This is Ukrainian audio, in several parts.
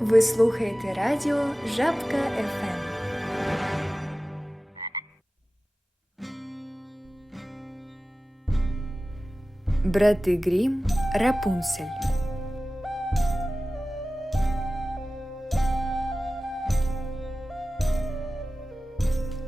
Ви слухаєте радіо Жабка Ем. ФМ. Брати Грім Рапунцель.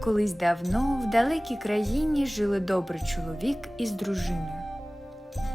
Колись давно в далекій країні жили добрий чоловік із дружиною.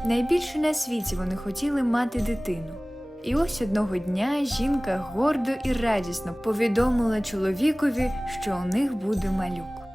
Найбільше на світі вони хотіли мати дитину. І ось одного дня жінка гордо і радісно повідомила чоловікові, що у них буде малюк.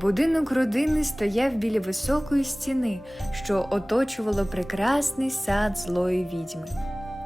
Будинок родини стояв біля високої стіни, що оточувало прекрасний сад злої відьми.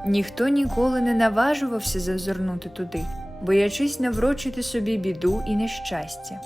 Ніхто ніколи не наважувався зазирнути туди, боячись наврочити собі біду і нещастя.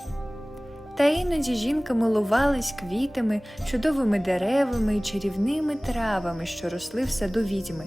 Та іноді жінка милувалась квітами, чудовими деревами і чарівними травами, що росли в саду відьми,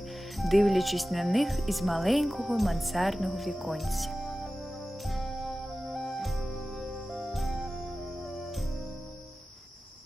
дивлячись на них із маленького мансарного віконця.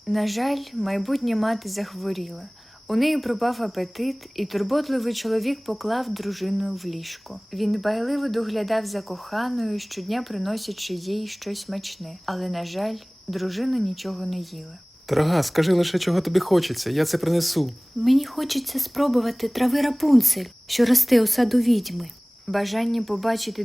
На жаль, майбутня мати захворіла. У неї пропав апетит, і турботливий чоловік поклав дружину в ліжко. Він дбайливо доглядав за коханою, щодня приносячи їй щось смачне, але, на жаль, дружина нічого не їла. Дорога, скажи лише, чого тобі хочеться, я це принесу. Мені хочеться спробувати трави рапунцель, що росте у саду відьми. Бажання побачити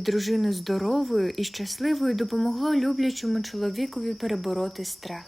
дружину здоровою і щасливою допомогло люблячому чоловікові перебороти страх.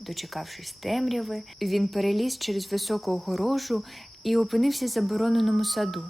Дочекавшись темряви, він переліз через високу огорожу і опинився в забороненому саду.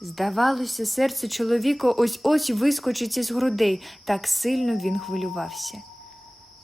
Здавалося, серце чоловіка ось ось вискочить із грудей, так сильно він хвилювався.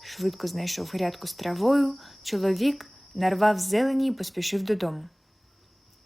Швидко знайшов грядку з травою, чоловік нарвав зелені і поспішив додому.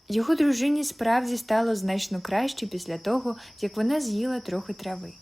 Його дружині справді стало значно краще після того, як вона з'їла трохи трави.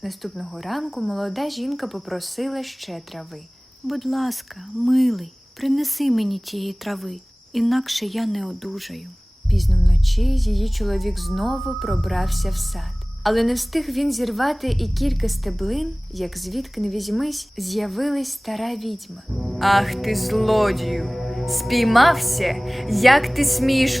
Наступного ранку молода жінка попросила ще трави. Будь ласка, милий, принеси мені тієї трави, інакше я не одужаю. Пізно вночі її чоловік знову пробрався в сад. Але не встиг він зірвати і кілька стеблин, як звідки не візьмись, з'явилась стара відьма. Ах ти, злодію! Спіймався, як ти смієш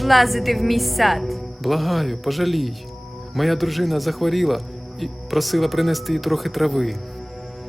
лазити в мій сад? Благаю, пожалій. Моя дружина захворіла і просила принести їй трохи трави.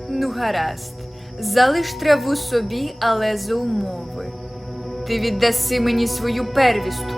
Ну, гаразд, залиш траву собі, але за умови. Ти віддаси мені свою первістку.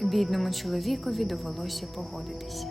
Бідному чоловікові довелося погодитися.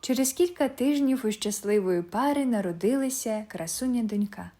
Через кілька тижнів у щасливої пари народилася красуня донька.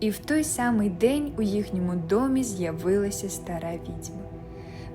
І в той самий день у їхньому домі з'явилася стара відьма.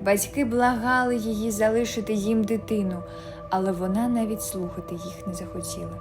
Батьки благали її залишити їм дитину, але вона навіть слухати їх не захотіла.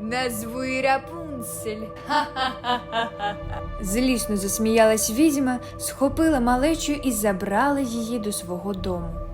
Назвуй Рапунцель. Злісно засміялась відьма, схопила малечу і забрала її до свого дому.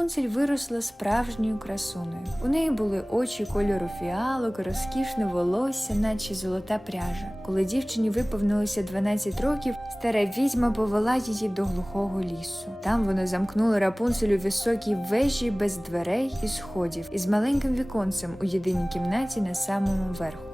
Рапунцель виросла справжньою красуною. У неї були очі кольору фіалок, розкішне волосся, наче золота пряжа. Коли дівчині виповнилося 12 років, стара відьма повела її до глухого лісу. Там вона замкнула Рапунцель у високій вежі без дверей і сходів, із маленьким віконцем у єдиній кімнаті на самому верху.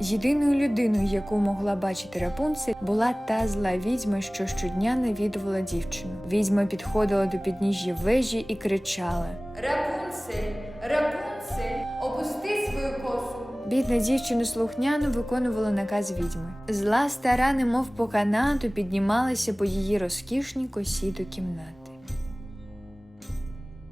Єдиною людиною, яку могла бачити Рапунцель, була та зла відьма, що щодня навідувала дівчину. Відьма підходила до підніжжя вежі і кричала: Рапунцель, Рапунцель, опусти свою косу. Бідна дівчина слухняно виконувала наказ відьми. Зла стара, немов по канату, піднімалася по її розкішній косі до кімнати.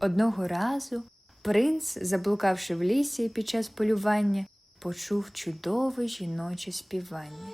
Одного разу принц, заблукавши в лісі під час полювання, почув чудове жіноче співання.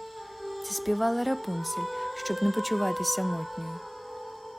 Це співала Рапунцель, щоб не почувати самотньою.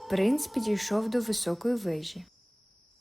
Принц підійшов до високої вежі.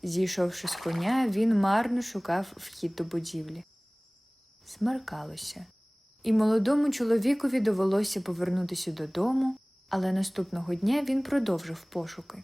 Зійшовши з коня, він марно шукав вхід до будівлі. Смеркалося, і молодому чоловікові довелося повернутися додому, але наступного дня він продовжив пошуки.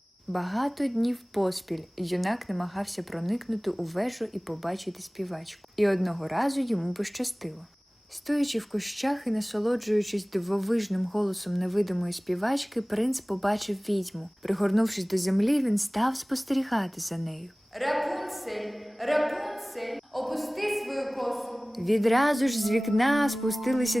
Багато днів поспіль юнак намагався проникнути у вежу і побачити співачку, і одного разу йому пощастило. Стоячи в кущах і насолоджуючись дивовижним голосом невидимої співачки, принц побачив відьму. Пригорнувшись до землі, він став спостерігати за нею. Рапунцель, Рапунцель, опусти свою косу. Відразу ж з вікна спустилася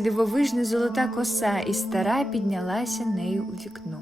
дивовижна золота коса, і стара піднялася нею у вікно.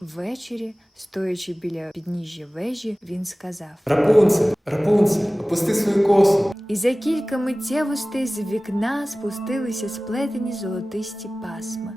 Ввечері, стоячи біля підніжжя вежі, він сказав. Рапунцель, Рапунцель, опусти свою косу. І за кілька миттєвостей з вікна спустилися сплетені золотисті пасма.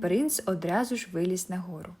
Принц одразу ж виліз нагору.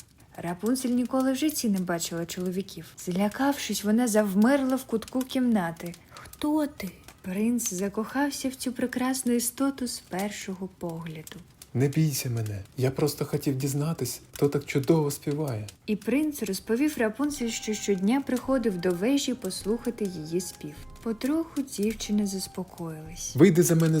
Рапунцель ніколи в житті не бачила чоловіків. Злякавшись, вона завмерла в кутку кімнати. Хто ти? Принц закохався в цю прекрасну істоту з першого погляду. Не бійся мене. Я просто хотів дізнатись, хто так чудово співає. І принц розповів Рапунцель, що щодня приходив до вежі послухати її спів. Потроху дівчина заспокоїлась. Вийди за мене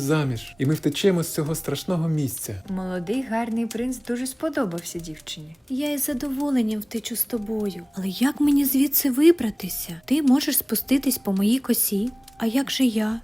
заміж, і ми втечемо з цього страшного місця. Молодий гарний принц дуже сподобався дівчині. Я із задоволенням втечу з тобою. Але як мені звідси вибратися? Ти можеш спуститись по моїй косі, а як же я?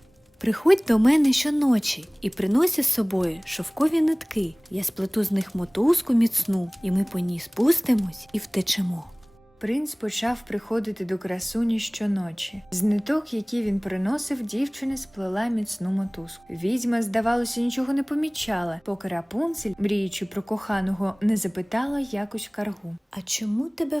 Приходь до мене щоночі і принось із собою шовкові нитки. Я сплету з них мотузку міцну, і ми по ній спустимось і втечемо. Принц почав приходити до красуні щоночі. З ниток, які він приносив, дівчина сплела міцну мотузку. Відьма, здавалося, нічого не помічала, поки Рапунцель, мріючи про коханого, не запитала якось каргу. А чому тебе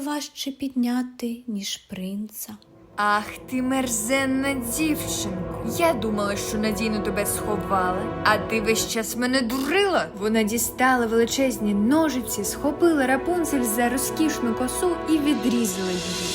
важче підняти, ніж принца? Ах ти мерзенна дівчинко. Я думала, що надійно тебе сховали, а ти весь час мене дурила. Вона дістала величезні ножиці, схопила рапунцель за розкішну косу і відрізала її.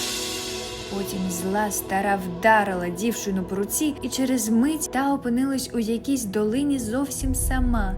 Потім зла стара вдарила дівчину по руці, і через мить та опинилась у якійсь долині зовсім сама.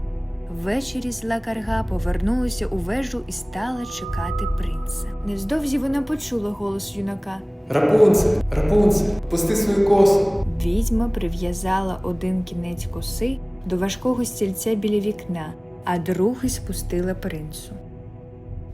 Ввечері зла карга повернулася у вежу і стала чекати принца. Невдовзі вона почула голос юнака. Рапунцель, Рапунцель, опусти свою косу. Відьма прив'язала один кінець коси до важкого стільця біля вікна, а другий спустила принцу.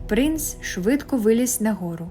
Принц швидко виліз нагору,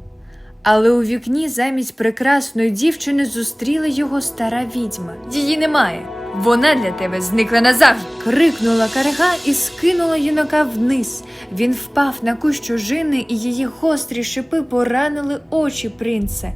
але у вікні замість прекрасної дівчини зустріла його стара відьма. Її немає. Вона для тебе зникла назавжди. крикнула карга і скинула юнака вниз. Він впав на кущ ожини, і її гострі шипи поранили очі принца.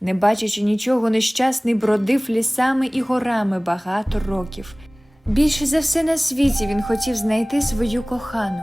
Не бачачи нічого, нещасний бродив лісами і горами багато років. Більше за все на світі він хотів знайти свою кохану.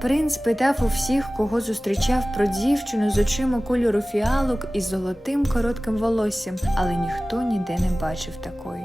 Принц питав у всіх, кого зустрічав про дівчину з очима кольору фіалок і золотим коротким волоссям, але ніхто ніде не бачив такої.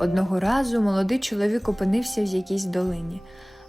Одного разу молодий чоловік опинився в якійсь долині.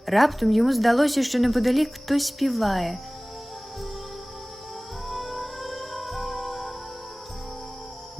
Раптом йому здалося, що неподалік хтось співає.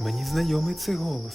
Мені знайомий цей голос.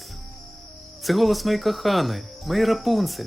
Це голос моєї коханої, моєї Рапунцель.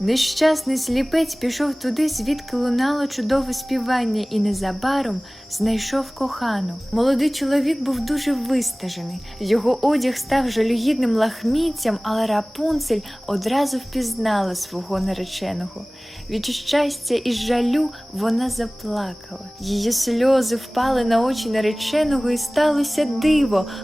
Нещасний сліпець пішов туди, звідки лунало чудове співання, і незабаром знайшов кохану. Молодий чоловік був дуже вистажений. Його одяг став жалюгідним лахміттям, але Рапунцель одразу впізнала свого нареченого. Від щастя і жалю вона заплакала. Її сльози впали на очі нареченого, і сталося диво.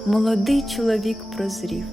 Молодий чоловік прозрів.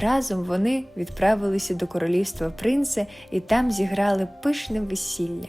Разом вони відправилися до королівства принца і там зіграли пишне весілля.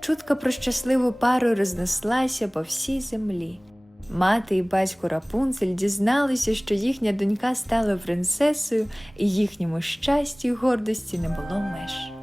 Чутка про щасливу пару рознеслася по всій землі. Мати і батько Рапунцель дізналися, що їхня донька стала принцесою, і їхньому щастю й гордості не було меж.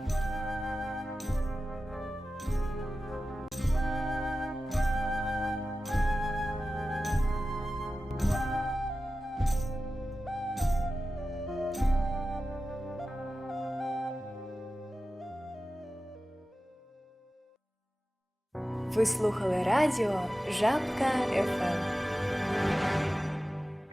Ви слухали радіо Жабка ФМ.